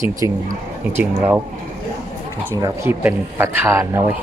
จริง ๆ จริง ๆ แล้ว จริง ๆ แล้วพี่เป็นประธานนะเว้ย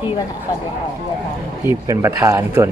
ที่วันปัจจุบันที่วันนั้นพี่เป็นประธานส่วน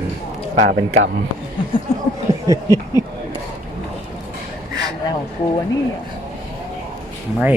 ป่าเป็นกรรมทำอะไรของกูวะเนี่ยไม่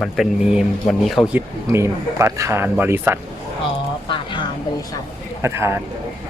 มันเป็นมีมวันนี้เขาคิดมีมประธานบริษัท อ๋อประธานบริษัท ประธาน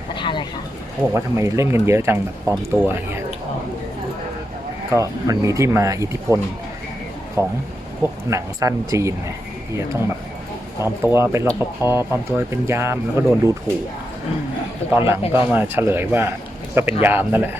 ประธานอะไรคะเขาบอกว่าทำไมเล่นกันเยอะจังแบบปลอมตัวอย่างเงี้ยอ๋อ ก็มันมีที่มาอิทธิพลของพวกหนังสั้นจีนไงที่จะต้องแบบปลอมตัวเป็นรปภปลอมตัวเป็นยามแล้วก็โดนดูถูกอืมตอนหลังก็มาเฉลยว่าก็เป็นยามนั่นแหละ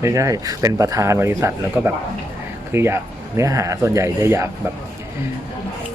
ไม่ใช่เป็นประธานบริษัทแล้วก็แบบ คืออยากเนื้อหาส่วนใหญ่จะอยากแบบอืม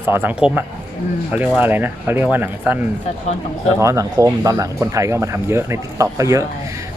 สอนสังคมอะอืมเขาเรียกว่าอะไรนะเขาเรียกว่าหนังสั้นสะท้อนสังคมสะท้อนสังคม ตอนหลังคนไทยก็มาทำเยอะในทิกตอกก็เยอะ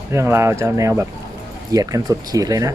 เรื่องราวจะแนวแบบ เหยียดกันสุดขีดเลยนะ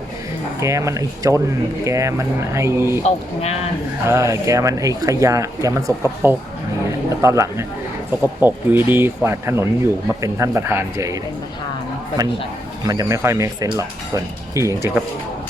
แกมันไอ้จน แกมันไอ้ตกงานเออแกมันไอ้ขยะ แกมันสกปรกนี่แล้วตอนหลังเนี่ยสกปรกอยู่ดีๆขวาดถนนอยู่มาเป็นท่านประธานเฉยเลเป็ยนประธานมันบริษัทมันจะไม่ค่อย make sense หรอกส่วนที่จริงๆก็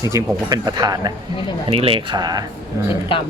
จริง ๆ ผมก็เป็นประธานนะนี่เป็นแบบอันนี้เลขาอืมเป็นกรรม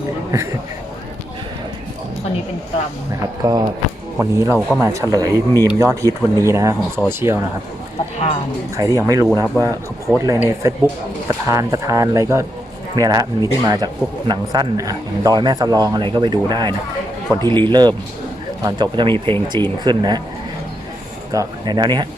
คนนี้เป็นกรรมนะครับ ก็วันนี้เราก็มาเฉลยมีมยอดฮิตวันนี้นะฮะของโซเชียลนะครับ ประธาน ใครที่ยังไม่รู้นะครับว่าเขาโพสต์อะไรใน Facebook ประธานประธานอะไรก็เนี่ยแหละฮะมันมีที่มาจากพวกหนังสั้นนะอย่างดอยแม่สลองอะไรก็ไปดูได้นะคนที่รีเริ่ม ตอนจบก็จะมีเพลงจีนขึ้นนะ ก็ในแนวนี้ฮะ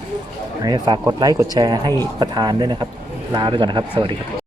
ให้ฝากกดไลค์กดแชร์ให้ประธานด้วยนะครับ ลาไปก่อนนะครับ สวัสดีครับ